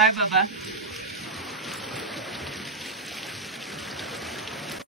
Hi, Bubba.